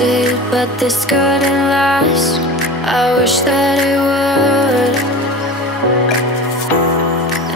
it, but this couldn't last. I wish that it would.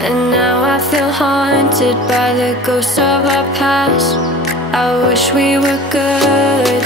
And now I feel haunted by the ghosts of our past. I wish we were good.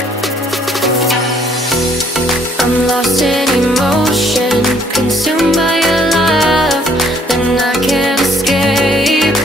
I'm lost in emotion, consumed by your love, and I can't escape.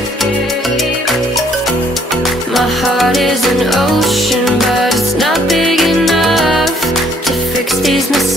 My heart is an ocean,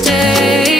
these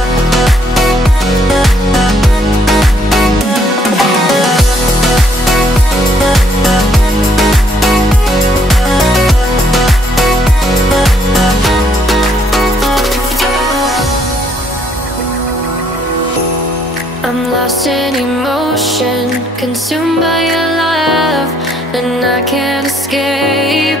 I'm lost in emotion, consumed by your love, and I can't escape.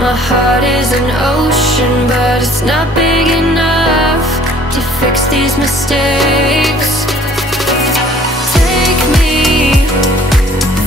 My heart is an ocean, but it's not big enough to fix these mistakes. Take me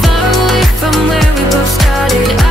far away from where we both started.